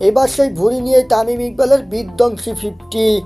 এবার সেই ভুড়ি নিয়ে তামিম ইকবালের বিধ্বংসী ফিফটি।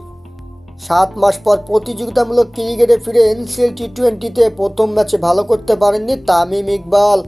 সাত মাস পর প্রতিযোগিতামূলক ক্রিকেটে ফিরে এনসিএল টি টোয়েন্টিতে প্রথম ম্যাচে ভালো করতে পারেননি তামিম ইকবাল।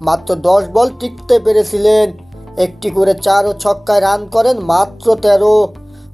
মাত্র দশ বল টিকতে পেরেছিলেন। একটি করে চার ও ছক্কায় রান করেন মাত্র তেরো।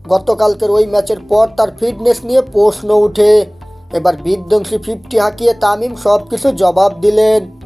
গতকালকের ওই ম্যাচের পর তার ফিটনেস নিয়ে প্রশ্ন উঠে। এবার বিধ্বংসী ফিফটি হাঁকিয়ে তামিম সব কিছু জবাব দিলেন।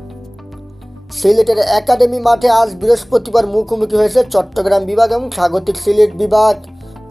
সিলেটের একাডেমি মাঠে আজ বৃহস্পতিবার মুখোমুখি হয়েছে চট্টগ্রাম বিভাগ এবং স্বাগতিক সিলেট বিভাগ।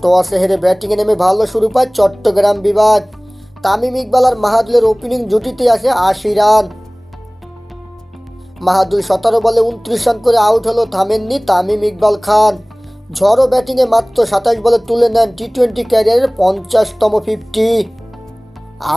টসে হেরে ব্যাটিংয়ে নেমে ভালো শুরু পায় চট্টগ্রাম বিভাগ। তামিম ইকবাল আর মাহাদুলের ওপেনিং জুটিতে আসে আশি রান। মাহাদুল সতেরো বলে উনত্রিশ রান করে আউট হলো, থামেননি তামিম ইকবাল খান। ঝড়ো ব্যাটিংয়ে মাত্র সাতাশ বলে তুলে নেন টি টোয়েন্টি ক্যারিয়ারের পঞ্চাশতম ফিফটি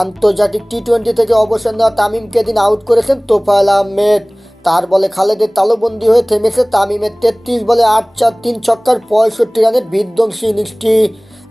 আন্তর্জাতিক টি টোয়েন্টি থেকে অবসর নেওয়া তামিমকে দিন আউট করেছেন তোফায়েল আহমেদ। তার বলে খালেদের তালুবন্দি হয়ে থেমেছে তামিমের তেত্রিশ বলে আট চার তিন ছক্কার পঁয়ষট্টি রানের বিধ্বংসী ইনিংসটি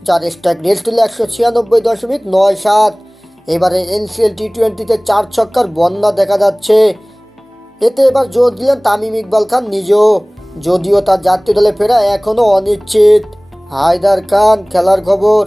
যার স্ট্রাইক রেট ছিল একশো ছিয়ানব্বই দশমিক নয় সাত। এবারে এনসিএল টি টোয়েন্টিতে চার ছক্কার বন্যা দেখা যাচ্ছে। এতে এবার জোর দিলেন তামিম ইকবাল খান নিজেও। যদিও তার জাতীয় দলে ফেরা এখনও অনিশ্চিত। হায়দার খান, খেলার খবর।